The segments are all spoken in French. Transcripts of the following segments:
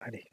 Allez.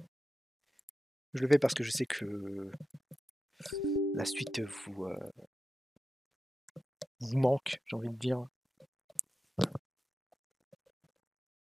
Je le fais parce que je sais que la suite vous, euh, vous manque, j'ai envie de dire.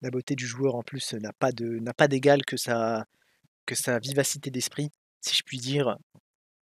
La beauté du joueur en plus n'a pas de n'a pas d'égal que sa que sa vivacité d'esprit, si je puis dire,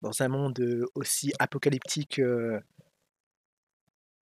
dans un monde aussi apocalyptique euh,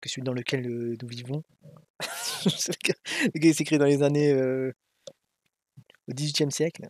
que celui dans lequel euh, nous vivons. le gars s'écrit dans les années euh, au XVIIIe siècle.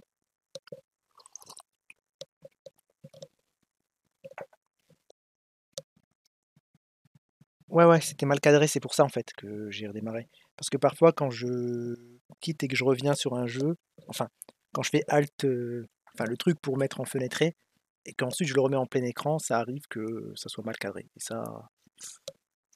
Ouais, ouais, c'était mal cadré, c'est pour ça en fait que j'ai redémarré. Parce que parfois, quand je quitte et que je reviens sur un jeu, enfin, quand je fais Alt, euh, enfin le truc pour mettre en fenêtré, et qu'ensuite je le remets en plein écran, ça arrive que ça soit mal cadré. Et ça,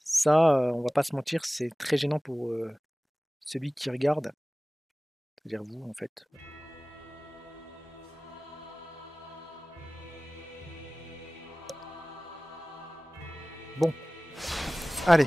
ça, euh, on va pas se mentir, c'est très gênant pour euh, celui qui regarde, c'est-à-dire vous en fait. Bon, allez.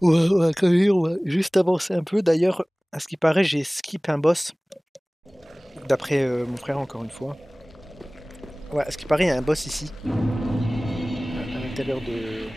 Ouais, ouais, quand même, on juste avancer un peu. D'ailleurs, à ce qui paraît, j'ai skip un boss. D'après euh, mon frère, encore une fois. Ouais, à ce qui paraît, il y a un boss ici. À, l'intérieur de...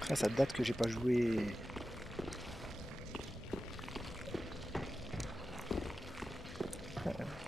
Après, ça date que j'ai pas joué...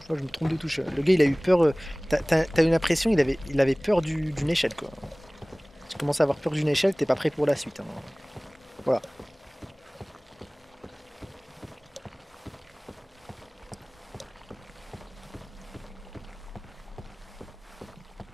Que je me trompe de touche. Le gars, il a eu peur... euh, T'as t'as- t'as une impression, il avait, il avait peur du- d'une échelle, quoi. Tu commences à avoir peur d'une échelle, t'es pas prêt pour la suite. hein. Voilà.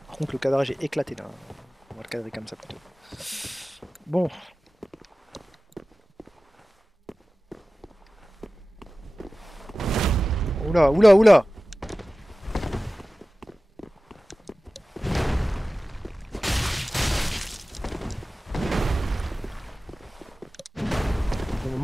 Par contre, le cadrage est éclaté là. On va le cadrer comme ça plutôt. Bon. Oula, oula, oula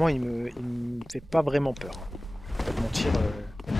il me, fait pas vraiment peur. te mentir, euh,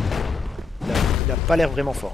il, a, pas l'air vraiment fort.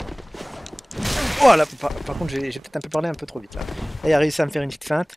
Oh là, par, par contre, j'ai peut-être un peu parlé un peu trop vite là. Là, il a réussi à me faire une petite feinte.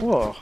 Oh.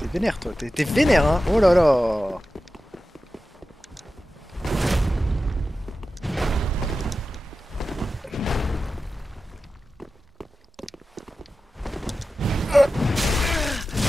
T'es vénère toi, t'es vénère hein Oh là là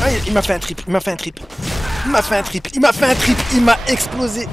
Ah, il m'a fait un trip, il m'a fait un trip. Il m'a fait un trip, il m'a fait un trip, il m'a explosé.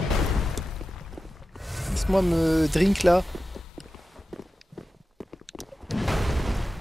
Laisse-moi me drink là.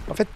En fait.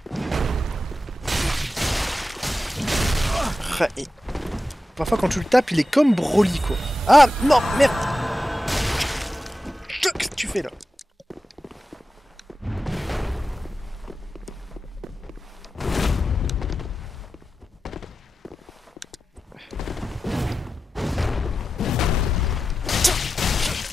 Parfois quand tu le tapes, il est comme Broly quoi. Ah non, merde Qu'est-ce que tu fais là?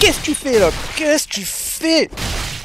Qu'est-ce que tu fais là? Qu'est-ce que tu fais?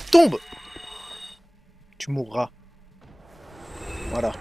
Tombe Tu mourras. Voilà.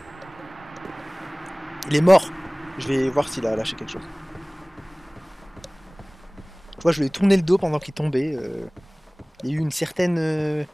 Il est mort. Je vais voir s'il a lâché quelque chose. Tu vois, je lui ai tourné le dos pendant qu'il tombait. euh, Il y a eu une certaine euh,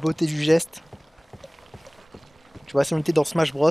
beauté du geste. Tu vois, si on était dans Smash Bros,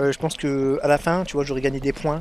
euh, je pense que à la fin, tu vois, j'aurais gagné des points.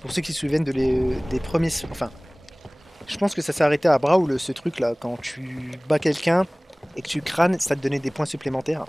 Pour ceux qui se souviennent de les, des premiers... Enfin, je pense que ça s'est arrêté à Brawl, ce truc là, quand tu bats quelqu'un et que tu crânes, ça te donnait des points supplémentaires.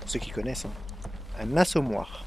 Pour ceux qui connaissent. hein. Un assommoir.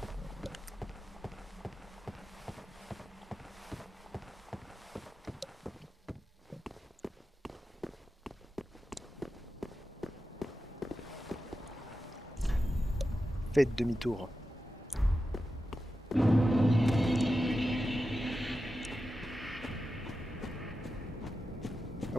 Faites demi-tour.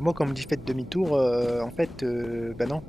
Moi, quand on me dit faites demi-tour, euh, en fait, euh, bah non.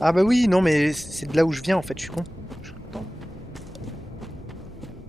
Ah bah oui, non, mais c'est de là où je viens, en fait, je suis con. Je...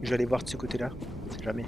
Je vais aller voir de ce côté-là, sait jamais.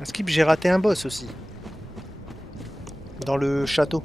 Un skip, j'ai raté un boss aussi. Dans le château.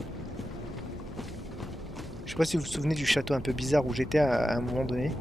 Je sais pas si vous vous souvenez du château un peu bizarre où j'étais à un moment donné.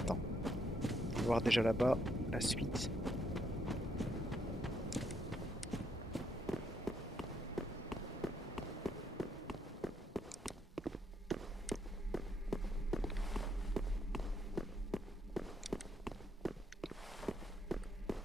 Attends. On va voir déjà là-bas la suite.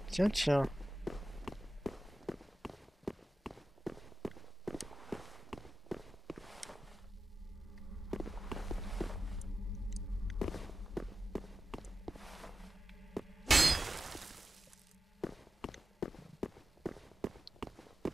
Tiens, tiens.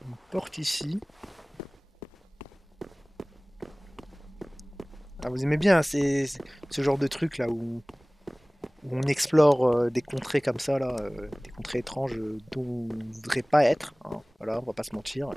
Une porte Ah, vous aimez bien, c'est c'est ce genre de truc là où, on explore euh, des contrées comme ça là, euh, des contrées étranges euh, d'où on voudrait pas être. hein. Voilà, on va pas se mentir.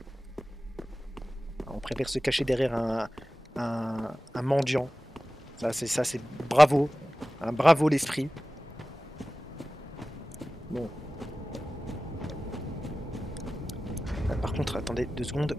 On préfère se cacher derrière un, un, un mendiant. Ça, c'est ça, c'est bravo. Un bravo l'esprit. Bon. Ah, par attendez deux secondes.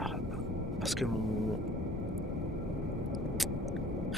Ah, Parce que mon.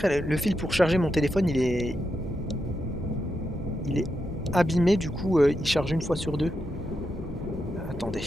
Le- fil pour charger mon téléphone, il est. Il est abîmé, du coup, euh, il charge une fois sur deux. Attendez.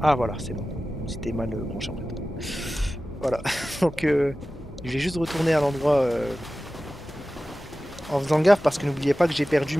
Ah, voilà, c'est bon. C'était mal euh, branché en fait. Voilà. Donc, euh, je vais juste retourner à l'endroit en faisant gaffe parce que n'oubliez pas que j'ai perdu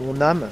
mon âme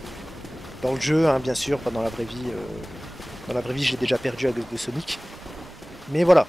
dans le jeu, hein, bien sûr, pas dans la vraie vie. euh, dans la vraie vie, j'ai déjà perdu à de Sonic. Mais voilà.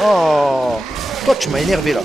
Oh Tu m'as énervé là.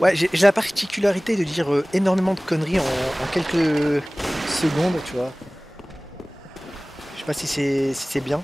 Ouais, j'ai la particularité de dire euh, énormément de conneries en, quelques secondes, tu vois. Je sais pas si c'est si c'est bien.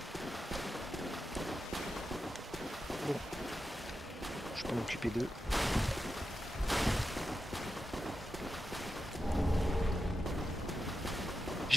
Bon. Je peux m'occuper d'eux.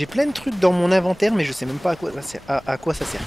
J'ai plein de trucs dans mon inventaire, mais je sais même pas à quoi ça sert. À, quoi ça sert.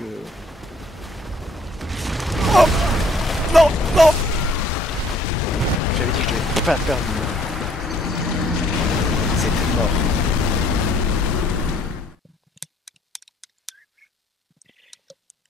Euh, Oh Non Non J'avais dit que je devais pas perdre. C'était mort.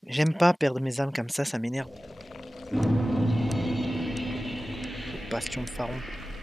J'aime pas perdre mes âmes comme ça, ça m'énerve. Bastion de Pharaon.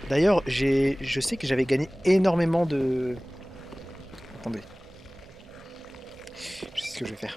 D'ailleurs, j'ai, je sais que j'avais gagné énormément de. Attendez. Je sais ce que je vais faire.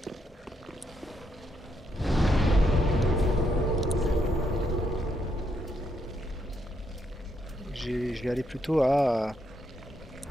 Je vais aller plutôt à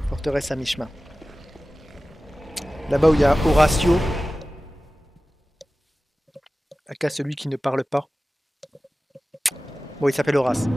Forteresse à mi-chemin. Là-bas où il y a Horatio. Aka celui qui ne parle pas. Bon, il s'appelle Horace,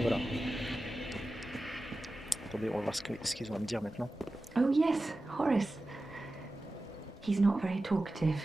voilà. Attendez, on va voir ce qu'ils ont à me dire maintenant. Oh, yes, Horace. He's not very talkative.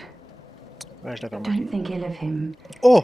Ouais, je l'avais remarqué. Don't think ill of him. Oh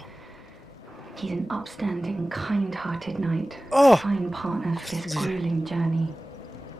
He's an upstanding, kind hearted knight. Oh Fine partner for this grueling journey.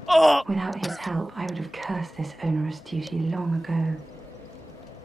Oh Without his help, I would have cursed this onerous duty long ago.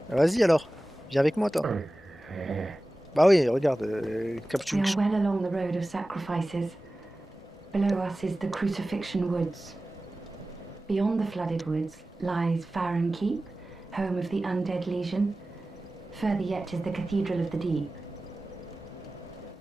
Vas-y alors, viens avec moi toi. Bah oui, regarde, euh, comme tu We are well along the road of sacrifices. Below us is the Crucifixion Woods. Beyond the flooded woods lies Farron Keep, home of the Undead Legion. Further yet is the Cathedral of the Deep.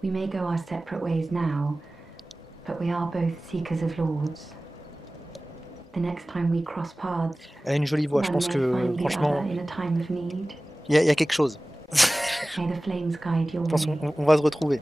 We may go our separate ways now, but we are both seekers of lords. The next time we cross paths, Elle a une jolie voix, je pense que franchement, other in a time of need. il y, a- il y a quelque chose. May the flames guide your Je pense way. qu'on on va se retrouver.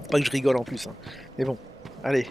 Pas que je rigole en plus. Hein. Mais bon, allez.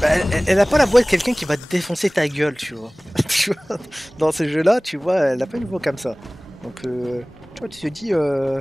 Bah, elle, a pas la voix de quelqu'un qui va te défoncer ta gueule, tu vois. Tu vois, Dans ce jeu-là, tu vois, elle a pas une voix comme ça. Donc, euh, tu vois, tu te dis, euh,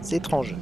c'est étrange.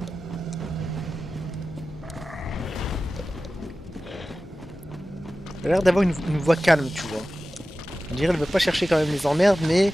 Elle a l'air d'avoir une, voix calme, tu vois. On dirait qu'elle veut pas chercher quand même les emmerdes, mais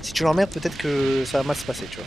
si tu l'emmerdes, peut-être que ça va mal se passer, tu vois.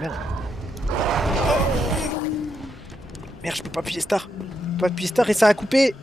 Merde. Merde, je peux pas appuyer star. Je peux pas appuyer star et ça a coupé.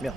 Merde.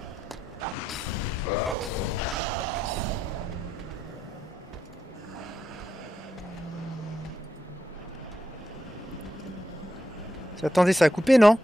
Attendez, ça a coupé, non?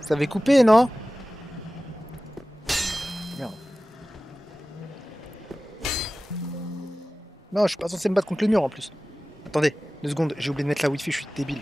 Ça avait coupé, non? Je suis pas censé me battre contre le mur en plus. Attendez, deux secondes, j'ai oublié de mettre la wifi, je suis débile.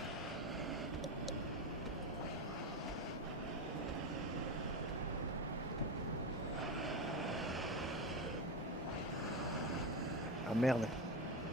Ah merde.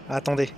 Ah, attendez.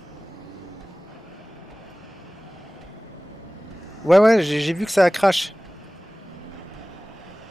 Ouais, ouais, j'ai vu que ça a crash.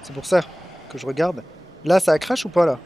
C'est pour ça que je regarde. Là, ça a crash ou pas, là?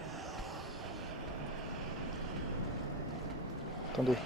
Attendez.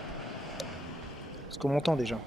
Est-ce qu'on m'entend déjà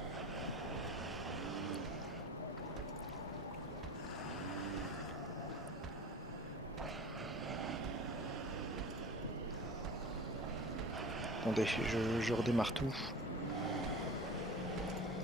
Attendez, je, je redémarre tout.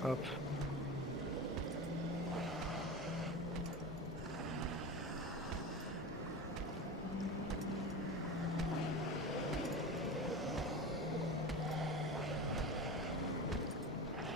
Hop.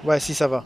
Ouais, si ça va.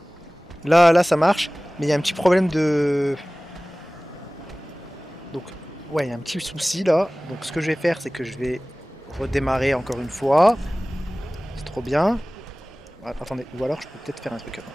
Là, là, ça marche. Mais il y a un petit problème de... Donc, ouais, il y a un petit souci là. Donc, ce que je vais faire, c'est que je vais redémarrer encore une fois. C'est trop bien. Ah, attendez, ou alors je peux peut-être faire un truc avant.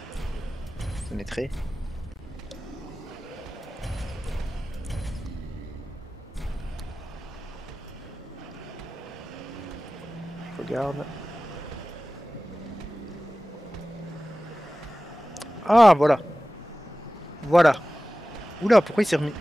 Je regarde. Ah, voilà. Voilà. Oula, pourquoi il s'est remis?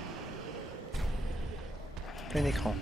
Plein écran.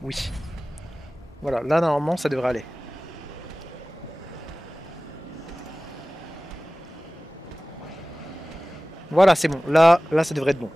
Oui. Voilà, là, normalement, ça devrait aller. Voilà, c'est bon. Là, là, ça devrait être bon.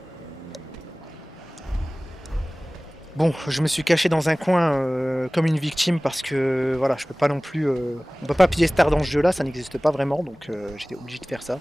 Bon, je me suis caché dans un coin euh, comme une victime parce que voilà, je peux pas non plus. euh, on peut pas piller Star dans ce jeu-là, ça n'existe pas vraiment, donc euh, j'étais obligé de faire ça.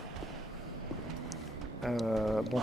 Euh, bon.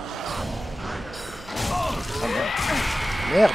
Ah, merde.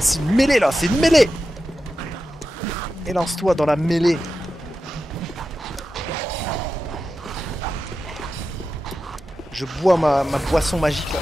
C'est une mêlée là, c'est une mêlée. Et lance-toi dans la mêlée. Je bois ma, boisson magique là.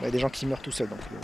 Il y a des gens qui meurent tout seuls donc. euh.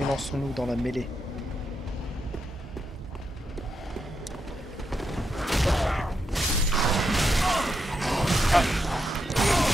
Et lançons-nous dans la mêlée.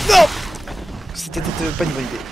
Non C'était peut-être pas une bonne idée.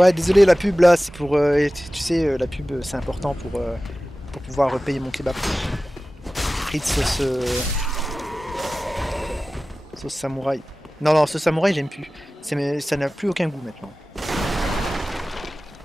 Ouais, désolé, la pub là, c'est pour. euh, tu sais, euh, la pub euh, c'est important pour, euh, pour pouvoir repayer mon kebab. Frites sauce. euh, sauce samouraï. Non, non, ce samouraï, j'aime plus. Ça n'a plus aucun goût maintenant.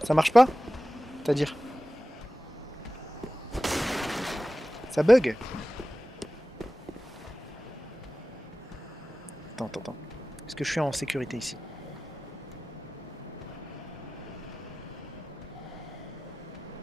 Ça marche pas C'est-à-dire? Ça bug? Attends, attends, attends. Est-ce que je suis en sécurité ici?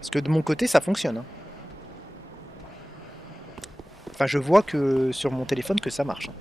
Parce que de mon côté, ça fonctionne. Hein. Enfin, je vois que sur mon téléphone que ça marche. Hein.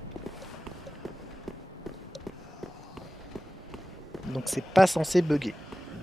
Donc c'est pas censé bugger,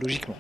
logiquement.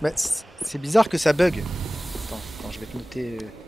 Mais c'est bizarre que ça bug. Attends, attends, je vais te noter... Euh,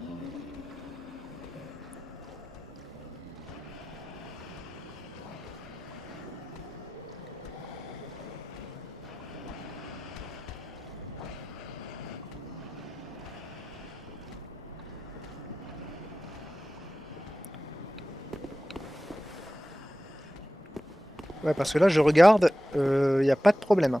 Ouais, parce que là, je regarde, il n'y a pas de problème.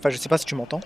Enfin, je sais pas si tu m'entends.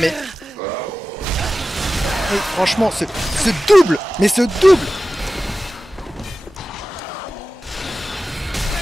Mais... Franchement, ce, double Mais ce double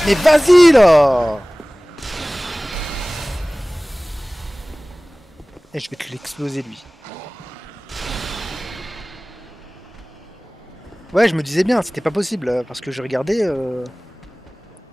Mais vas-y là Et je vais te l'exploser lui. Ouais, je me disais bien, c'était pas possible, euh, parce que je regardais... euh,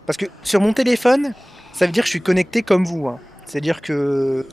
Parce que sur mon téléphone, ça veut dire que je suis connecté comme vous. hein. C'est-à-dire que...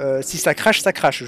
euh, si ça crache, ça crache.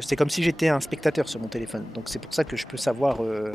C'est comme si j'étais un spectateur sur mon téléphone. Donc c'est pour ça que je peux savoir... euh,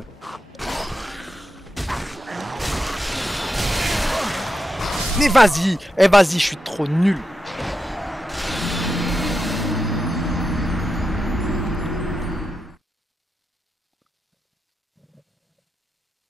Mais vas-y Eh vas-y, je suis trop nul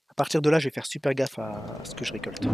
À partir de là, je vais faire super gaffe à ce que je récolte.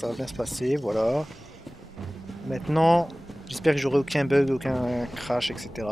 Ça va, bien se passer, voilà. Maintenant, j'espère que j'aurai aucun bug, aucun crash, etc.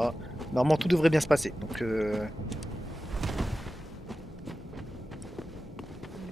Normalement, tout devrait bien se passer. Donc, euh...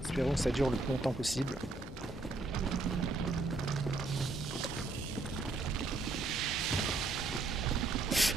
espérons que ça dure le plus longtemps possible.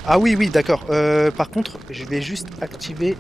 Ah oui, oui, d'accord. Euh, par contre, je vais juste activer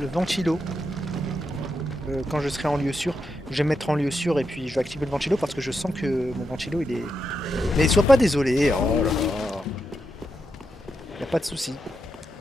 le ventilo euh, quand je serai en lieu sûr. Je vais me mettre en lieu sûr et puis je vais activer le ventilo parce que je sens que mon ventilo il est. Mais sois pas désolé. Oh là là. Y a pas de souci.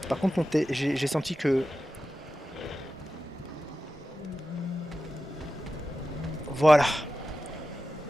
Par contre, j'ai senti que. Voilà.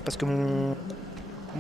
Parce que mon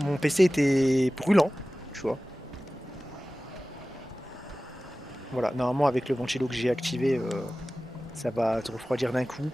mon PC était brûlant, tu vois. Voilà, normalement avec le ventilo que j'ai activé, euh, ça va te refroidir d'un coup.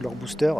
Couleur booster.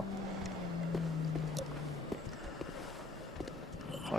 Oh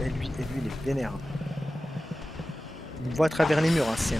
et lui, et lui il est vénère. Il me voit à travers les murs, hein, c'est.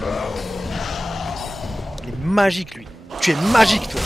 Il est magique lui. Tu es magique toi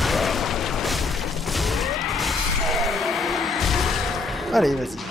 Allez, vas-y.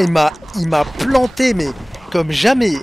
Il m'a, il m'a planté, mais comme jamais.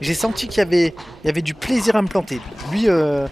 J'ai senti qu'il y avait, il y avait du plaisir à me planter. Lui, euh...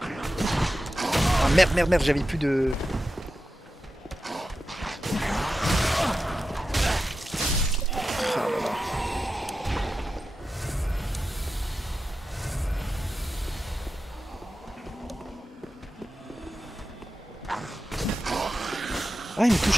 Ah, merde, merde, merde, j'avais plus de.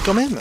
quand même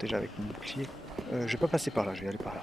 Déjà avec mon bouclier. Euh, je vais pas passer par là, je vais aller par là.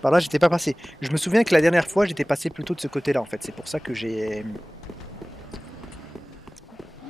Par là, j'étais pas passé. Je me souviens que la dernière fois, j'étais passé plutôt de ce côté-là, en fait. C'est pour ça que j'ai...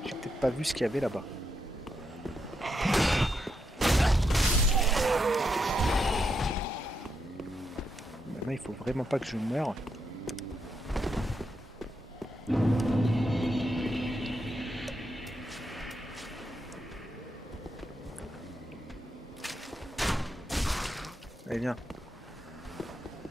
J'ai peut-être pas vu ce qu'il y avait là-bas. Maintenant, il faut vraiment pas que je meure.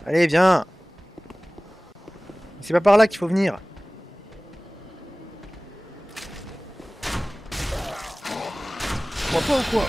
Allez, viens C'est pas par là qu'il faut venir. Moi pas ou quoi?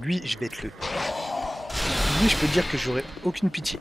Lui, je vais être le... Lui, je peux dire que j'aurai aucune pitié.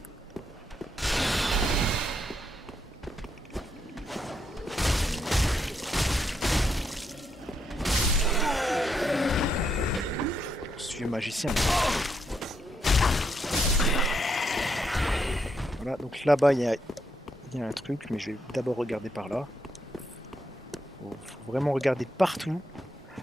Magicien. Voilà, donc là-bas, il y a, y a un truc, mais je vais d'abord regarder par là. Faut, faut vraiment regarder partout.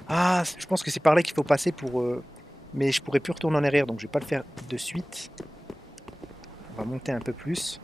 Ah, je pense que c'est par là qu'il faut passer pour... euh, Mais je pourrais plus retourner en arrière, donc je vais pas le faire de suite. On va monter un peu plus.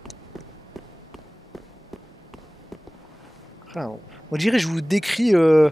Ah, on, dirait je vous décris euh,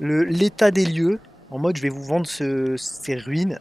l'état des lieux. En mode, je vais vous vendre ce- ces ruines.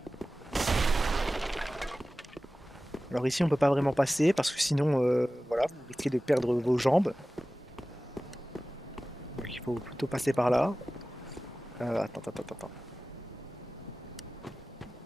Alors ici, on peut pas vraiment passer, parce que sinon, euh, voilà, vous risquez de perdre vos jambes. Donc il faut plutôt passer par là. Euh, attends, attends, attends, attends.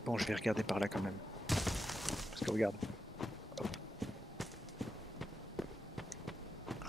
Bon, je vais regarder par là quand même. Parce que regarde. Hop.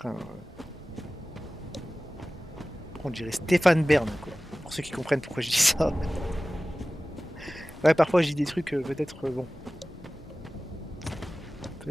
Ouais. On dirait Stéphane Bern, quoi. Pour ceux qui comprennent pourquoi je dis ça. Ouais, parfois je dis des trucs euh, peut-être euh, bon.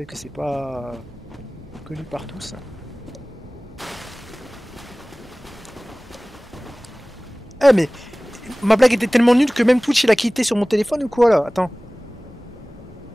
Que c'est pas connu par tous. Eh mais ma blague était tellement nulle que même Twitch il a quitté sur mon téléphone ou quoi là? Attends.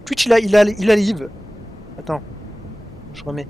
Twitch il a il a il a. Attends. Je remets.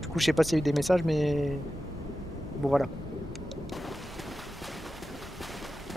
Du coup je sais pas s'il y a eu des messages mais bon voilà.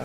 Euh.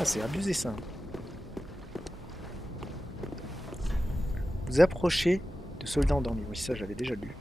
Ah c'est abusé ça. Vous de soldats endormis. Oui ça j'avais déjà lu.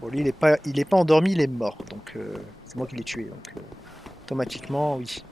Bon, lui, il est pas, il est pas endormi, il est mort. Donc, euh, c'est moi qui l'ai tué. Donc, euh, automatiquement, oui.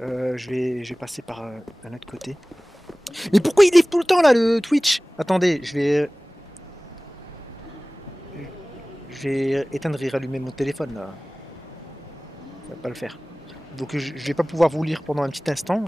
Euh, je vais, je vais passer par un autre côté. Mais pourquoi il livre tout le temps là, le Twitch? Attendez, je vais, je vais éteindre et rallumer mon téléphone là. Ça va pas le faire. Donc, je, je vais pas pouvoir vous lire pendant un petit instant,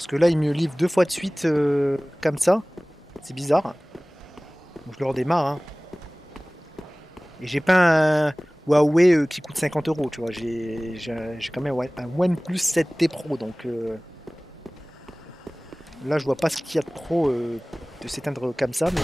parce que là, il me livre deux fois de suite euh, comme ça. C'est bizarre. Donc, je le redémarre. Hein. Et j'ai pas un Huawei euh, qui coûte 50 euros, tu vois. J'ai quand même un OnePlus 7T Pro, donc euh, là je vois pas ce qu'il y a de pro de s'éteindre comme ça, mais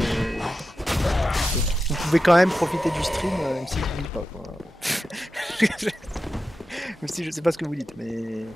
vous pouvez quand même profiter du stream, même si je vous dis pas. Même si je sais pas ce que vous dites, mais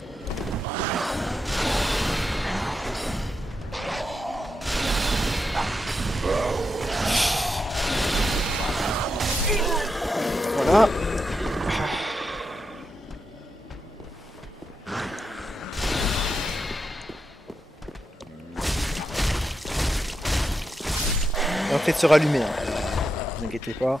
se rallumer, hein. Ne vous inquiétez pas.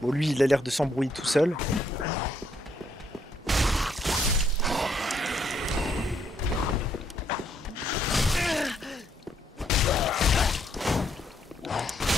Bon, lui, il a l'air de s'embrouiller tout seul.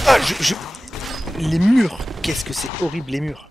Ah, je, je- Les murs Qu'est-ce que c'est horrible, les murs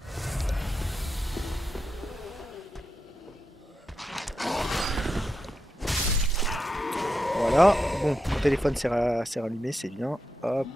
téléphone s'est ra rallumé, c'est bien. Hop.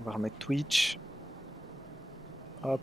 On va remettre Twitch. Hop.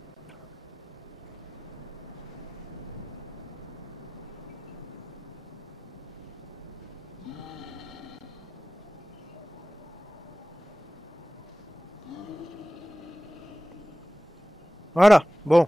Voilà, bon.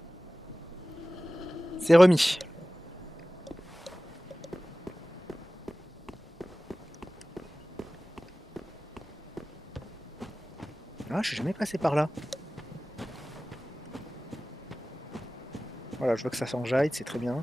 C'est remis. Je suis jamais passé par là. Voilà, je vois que ça s'enjaille, c'est très bien.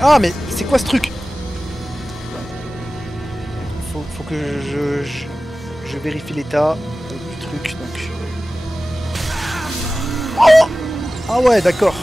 Ah, mais c'est quoi ce truc? Que je, vérifie l'état du truc, donc... Oh ah ouais, d'accord.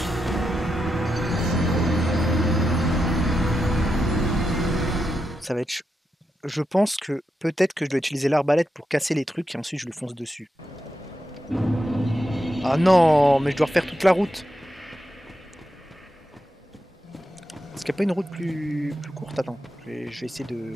Ça va être... Je pense que peut-être que je dois utiliser l'arbalète pour casser les trucs et ensuite je le fonce dessus. Ah non, mais je dois refaire toute la route. Est-ce qu'il n'y a pas une route plus, plus courte? Attends, je vais essayer de...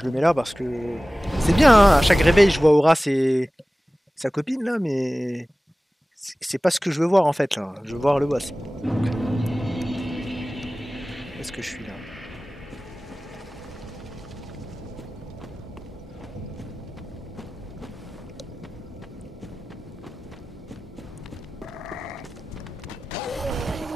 je le mets là, parce que... C'est bien, hein, à chaque réveil, je vois Aura, c'est... Sa copine, là, mais... C'est pas ce que je veux voir, en fait, là. Je veux voir le boss. Est-ce que je suis, là?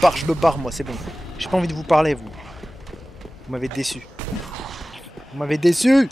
Barre, je me barre, moi, c'est bon. J'ai pas envie de vous parler, vous. Vous m'avez déçu. Vous m'avez déçu!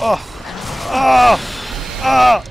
Oh Ah! Ah!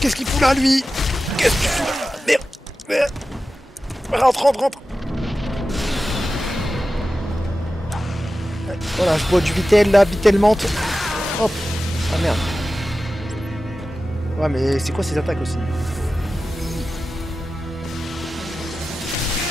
Qu'est-ce qu'il fout là, lui? Qu'est-ce qu'il fout là? Merde! Merde! Rentre, rentre, rentre! Voilà, je bois du Vitel, là, Vitel menthe. Hop! Ah merde Ouais, mais c'est quoi ces attaques aussi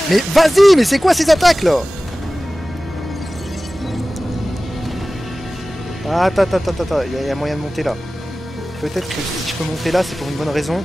Mais vas-y, mais c'est quoi ces attaques là Attends, attends, attends, attends, il y, y a moyen de monter là. Peut-être que si je peux monter là, c'est pour une bonne raison.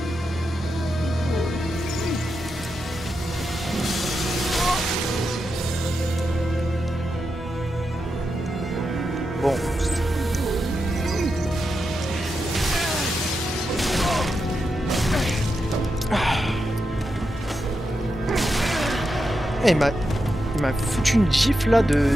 Une gifle là de...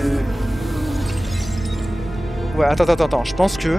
Ouais, attends, attends, attends, je pense que...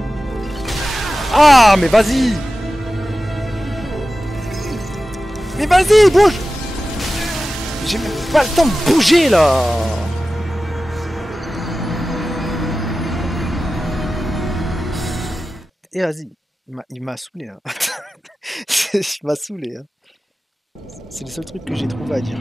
Ah, mais vas-y Mais vas-y, bouge J'ai même pas le temps de bouger là Et vas-y, il m'a- saoulé là. il m'a saoulé. Hein. C'est le seul truc que j'ai trouvé à dire.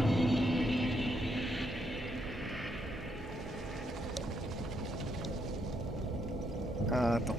Ah, attends.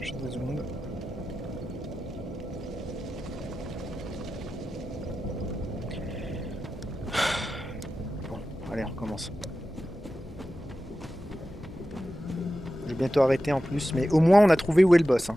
Je deux secondes. Bon, allez, on recommence. Je vais bientôt arrêter en plus, mais au moins on a trouvé où est le boss. hein.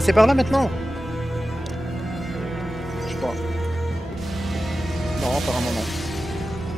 Passer par là maintenant Je sais pas. Non, apparemment non.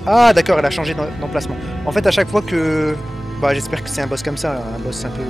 Ah d'accord, elle a changé d'em- d'emplacement. En fait, à chaque fois que... Bah j'espère que c'est un boss comme ça, un boss un peu...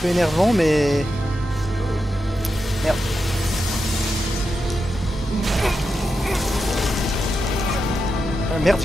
peu énervant, mais... Merde. Ah merde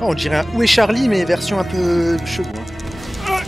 Oh, on dirait un Où est Charlie, mais version un peu chelou. hein.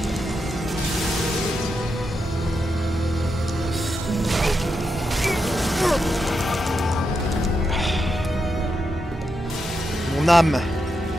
Mon âme,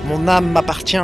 mon âme m'appartient.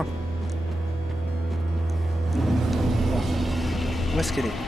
Où est-ce qu'elle est?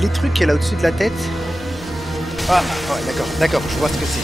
Les, trucs qu'elle a au-dessus de la tête. Ah, ouais, d'accord, d'accord, je vois ce que c'est.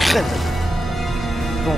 Crème. Bon.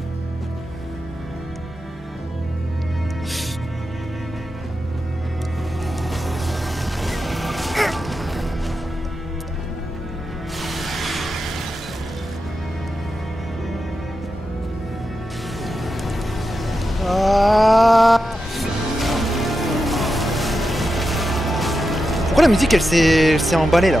Pourquoi la musique elle s'est elle s'est emballée là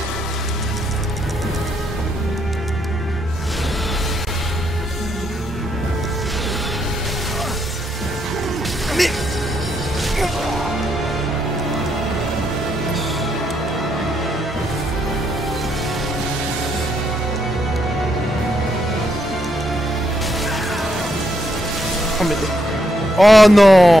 Oh non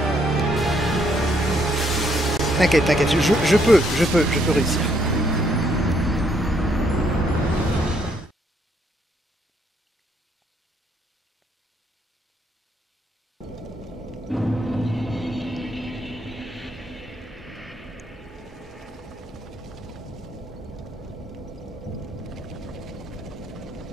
T'inquiète, t'inquiète, je, peux, je peux, je peux réussir.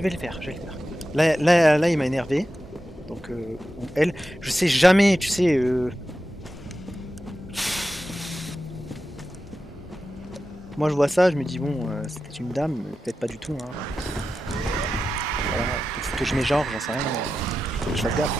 Je vais, le faire, je vais le faire. Là, là, il m'a énervé. Donc, euh, elle. Je sais jamais, tu sais. euh, Moi, je vois ça, je me dis, bon, euh, c'était une dame, peut-être pas du tout. Hein. Voilà, peut-être que je mets genre, j'en sais rien. Faut que je fasse gaffe.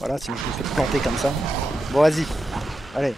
Voilà, sinon je me fais planter comme ça. Bon, vas-y. Allez.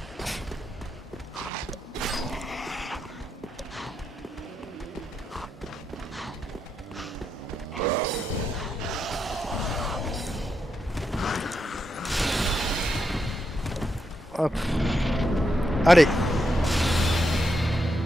Allez.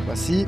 Voici.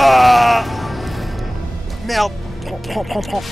Ah Merde Prends, prends, prends, prends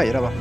Ah, il est là-bas.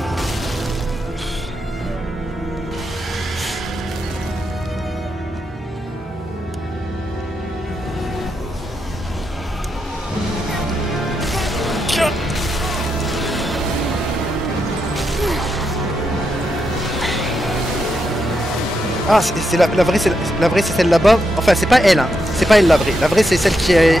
Ah, c'est la vraie, c'est celle là-bas. Enfin, c'est pas elle, hein. C'est pas elle la vraie. La vraie, c'est celle qui est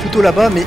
plutôt là-bas, mais.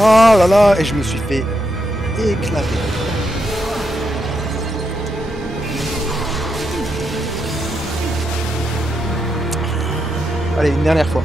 Oh là là, et je me suis fait éclater. Allez, une dernière fois.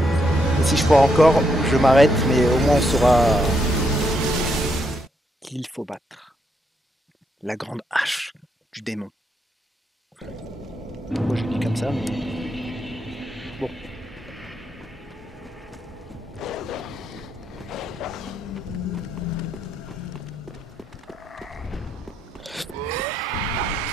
Et si je pourrais encore, je m'arrête, mais au moins on saura qu'il faut battre. La grande hache du démon. Pourquoi je dis comme ça mais... Bon.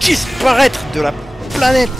Disparaître de la planète,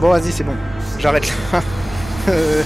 Bon, vas-y, c'est bon. J'arrête là. Euh,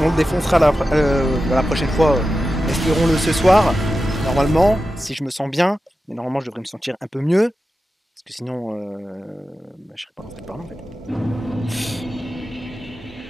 on, défoncera la, euh, la prochaine fois. Espérons-le ce soir. Normalement, si je me sens bien, mais normalement, je devrais me sentir un peu mieux. Parce que sinon, euh, bah, je serais pas rentré par là, en fait.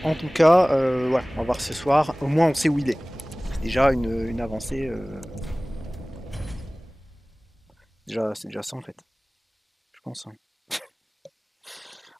En tout cas, voilà, on va voir ce soir. Au moins, on sait où il est. C'est déjà une, une avancée. Déjà, c'est déjà ça en fait. Hein.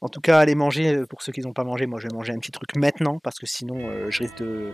en tout cas, allez manger. euh, Pour ceux qui n'ont pas mangé, moi je vais manger un petit truc maintenant parce que sinon, euh, je risque de,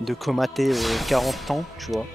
de comater euh, 40 ans, tu vois.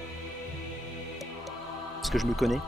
Parce que je me connais.